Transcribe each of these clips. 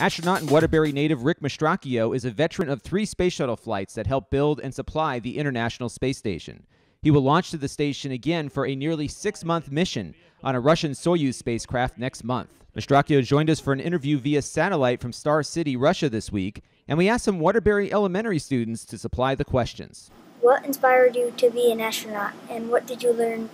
Astronaut and Waterbury native Rick Mastracchio is a veteran of three space shuttle flights that helped build and supply the International Space Station. He will launch to the station again for a nearly six month mission on a Russian Soyuz spacecraft next month. Mastracchio joined us for an interview via satellite from Star City, Russia this week, and we asked some Waterbury elementary students to supply the questions. What inspired you to be an astronaut, and what did you learn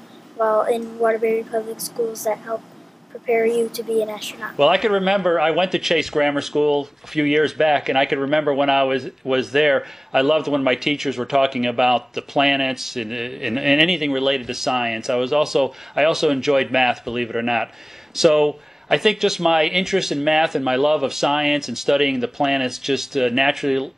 while in Waterbury Public Schools that helped prepare you to be an astronaut? Well, I can remember I went to Chase Grammar School a few years back, and I can remember when I was was there. I loved when my teachers were talking about the planets and, and, and anything related to science. I was also I also enjoyed math, believe it or not. So I think just my interest in math and my love of science and studying the planets just uh, naturally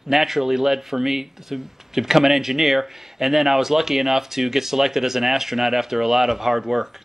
naturally led for me to, to become an engineer. And then I was lucky enough to get selected as an astronaut after a lot of hard work.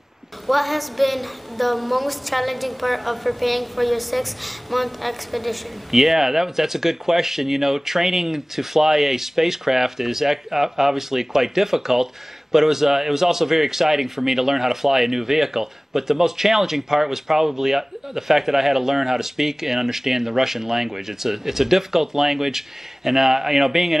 What has been the most challenging part of preparing for your six-month expedition? Yeah, that, that's a good question. You know, training to fly a spacecraft is obviously quite difficult, but it was uh, it was also very exciting for me to learn how to fly a new vehicle. But the most challenging part was probably uh, the fact that I had to learn how to speak and understand the Russian language. It's a it's a difficult language, and uh, you know, being an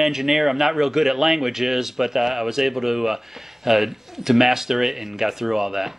engineer, I'm not real good at languages, but uh, I was able to uh, uh, to master it and got through all that.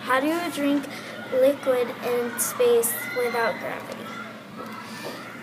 How do you drink liquid in space without gravity?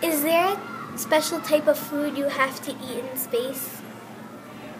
Is there a special type of food you have to eat in space?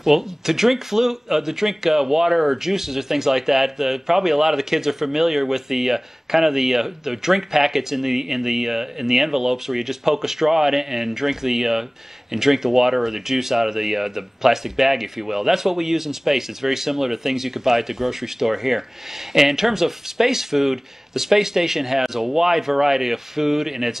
Well, to drink flu, uh, to drink uh, water or juices or things like that, the, probably a lot of the kids are familiar with the uh, kind of the uh, the drink packets in the in the uh, in the envelopes where you just poke a straw in it and drink the uh, and drink the water or the juice out of the the plastic bag, if you will. That's what we use in space. It's very similar to things you could buy at the grocery store here. And in terms of space food, the space station has a wide variety of food, and it's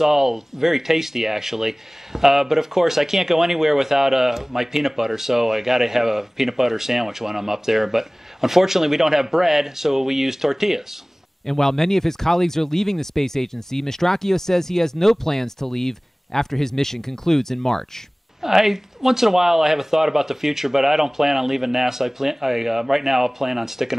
all very tasty, actually. But of course, I can't go anywhere without my peanut butter, so I got to have a peanut butter sandwich when I'm up there. But unfortunately, we don't have bread, so we use tortillas. And while many of his colleagues are leaving the space agency, Mastracchio says he has no plans to leave after his mission concludes in March. I once in a while I have a thought about the future, but I don't plan on leaving NASA. I plan I uh, right now I plan on sticking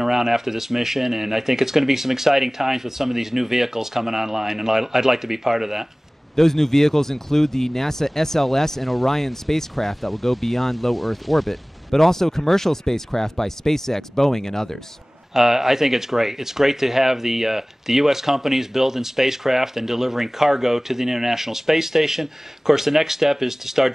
around after this mission, and I think it's going to be some exciting times with some of these new vehicles coming online, and I'd like to be part of that. Those new vehicles include the NASA SLS and Orion spacecraft that will go beyond low Earth orbit, but also commercial spacecraft by SpaceX, Boeing, and others. Uh, I think it's great. It's great to have the uh, the U.S. companies building spacecraft and delivering cargo to the International Space Station. Of course, the next step is to start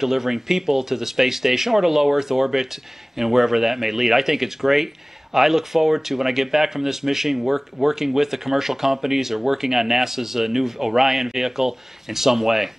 delivering people to the space station or to low Earth orbit and wherever that may lead. I think it's great. I look forward to when I get back from this mission, work, working with the commercial companies or working on NASA's uh, new Orion vehicle in some way.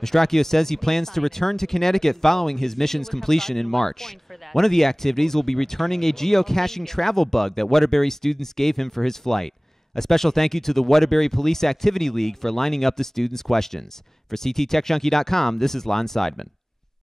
Mastracchio says he plans to return to Connecticut following his mission's completion in March. One of the activities will be returning a geocaching travel bug that Waterbury students gave him for his flight. A special thank you to the Waterbury Police Activity League for lining up the students' questions. For CTTechJunkie.com, this is Lon Seidman.